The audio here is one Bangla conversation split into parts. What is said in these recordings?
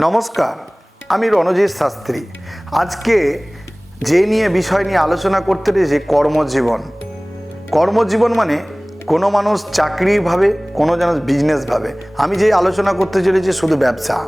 নমস্কার, আমি রণজিৎ শাস্ত্রী। আজকে যে নিয়ে বিষয় নিয়ে আলোচনা করতে রয়েছে, কর্মজীবন। কর্মজীবন মানে কোনো মানুষ চাকরি ভাবে, কোনো যেন বিজনেস ভাবে। আমি যে আলোচনা করতে চলেছি শুধু ব্যবসা।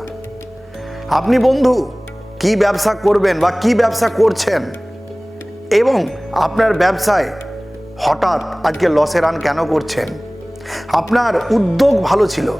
আপনি বন্ধু, কি ব্যবসা করবেন বা কি ব্যবসা করছেন? এবং আপনার ব্যবসায় হঠাৎ আজকে লসে রান কেন করছেন? আপনার উদ্যোগ ভালো ছিল।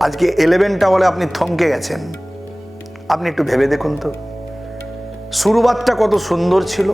আজকে এলেভেনটা বলে আপনি থমকে গেছেন। আপনি একটু ভেবে দেখুন তো। শুরুবাতটা কত সুন্দর ছিল।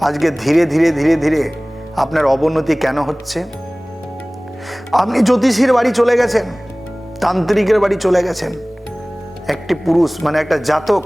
আজকে ধীরে ধীরে ধীরে ধীরে আপনার অবনতি কেন হচ্ছে? আপনি জ্যোতিষীর বাড়ি চলে গেছেন, তান্ত্রিকের বাড়ি চলে গেছেন। একটি পুরুষ মানে একটা জাতক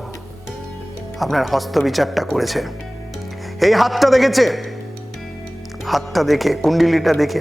আপনার হস্তবিচারটা করেছে। এই হাতটা দেখেছে? হাতটা দেখে, কুণ্ডলিটা দেখে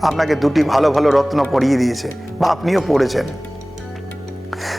আপনাকে দুটি ভালো ভালো রত্ন পরিয়ে দিয়েছে বা আপনিও পড়েছেন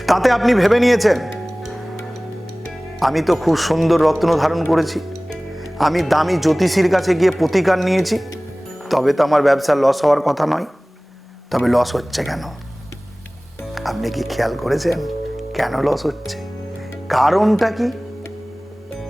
তাতে আপনি ভেবে নিয়েছেন? আমি তো খুব সুন্দর রত্ন ধারণ করেছি। আমি দামি জ্যোতিষীর কাছে গিয়ে প্রতিকার নিয়েছি। তবে তো আমার ব্যবসার লস হওয়ার কথা নয়। তবে লস হচ্ছে কেন? আপনি কি খেয়াল করেছেন? কেন লস হচ্ছে? কারণটা কি?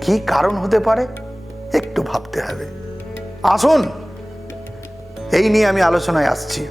কি কারণ হতে পারে? একটু ভাবতে হবে। আসুন, এই নিয়ে আমি আলোচনায় আসছি।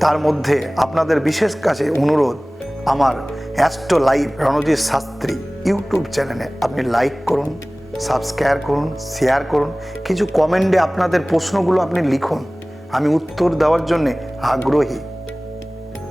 তার মধ্যে আপনাদের বিশেষ কাছে অনুরোধ আমার astro live Ranjit Shastri YouTube চ্যানেলে আপনি লাইক করুন, সাবস্ক্রাইব করুন, শেয়ার করুন, কিছু কমেন্টে আপনাদের প্রশ্নগুলো আপনি লিখুন, আমি উত্তর দেওয়ার জন্যে আগ্রহী।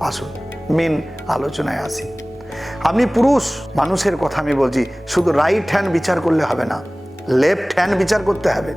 আসুন, মেন আলোচনায় আসি। আপনি পুরুষ, মানুষের কথা আমি বলছি, শুধু রাইট হ্যান্ড বিচার করলে হবে না লেফট হ্যান্ড বিচার করতে হবে।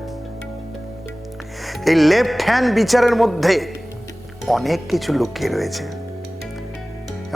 এই লেফট হ্যান্ড বিচারের মধ্যে অনেক কিছু লুকিয়ে রয়েছে।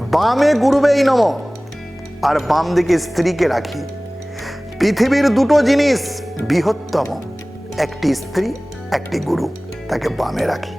বামে গুরুবেই নম, আর বাম দিকে স্ত্রীকে রাখি। পৃথিবীর দুটো জিনিস বৃহত্তম, একটি স্ত্রী, একটি গুরু, তাকে বামে রাখি।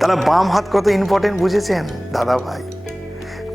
তাহলে বাম হাত কত ইম্পর্টেন্ট বুঝেছেন, দাদা ভাই?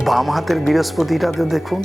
বাম হাতের বৃহস্পতিটাতে দেখুন,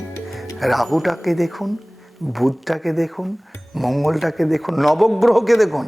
রাহুটাকে দেখুন, বুধটাকে দেখুন, মঙ্গলটাকে দেখুন, নবগ্রহকে দেখুন।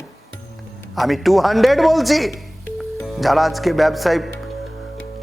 আমি টু হান্ড্রেড বলছি। যারা আজকে ব্যবসায়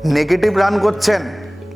নেগেটিভ রান করছেন,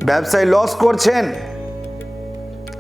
ব্যবসায় লস করছেন।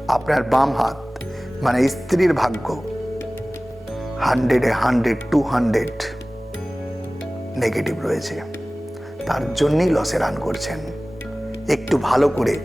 আপনার বাম হাত মানে স্ত্রীর ভাগ্য হান্ড্রেডে হান্ড্রেড টু হান্ড্রেড নেগেটিভ রয়েছে। তার জন্যই লসে রান করছেন। একটু ভালো করে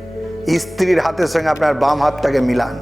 স্ত্রীর হাতের সঙ্গে আপনার বাম হাতটাকে মিলান।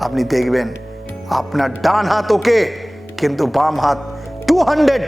আপনি দেখবেন আপনার ডান হাত ওকে, কিন্তু বাম হাত টু হান্ড্রেড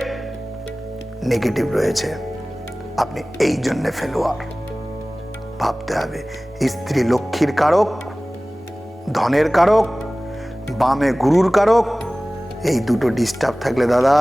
নেগেটিভ রয়েছে। আপনি এই জন্যে ফেলোয়ার। ভাবতে হবে, স্ত্রী লক্ষ্মীর কারক, ধনের কারক, বামে গুরুর কারক, এই দুটো ডিস্টার্ব থাকলে দাদা,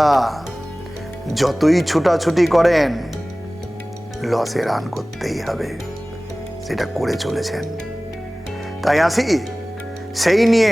যতই ছুটাছুটি করেন লসে রান করতেই হবে, সেটা করে চলেছেন। তাই আসি, সেই নিয়ে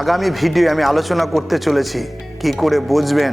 আগামী ভিডিও আমি আলোচনা করতে চলেছি, কি করে বুঝবেন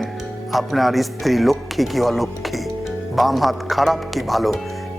আপনার স্ত্রী লক্ষ্মী কি অলক্ষ্মী? বাম হাত খারাপ কি ভালো?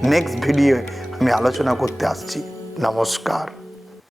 নেক্সট ভিডিও আমি আলোচনা করতে আসছি। নমস্কার।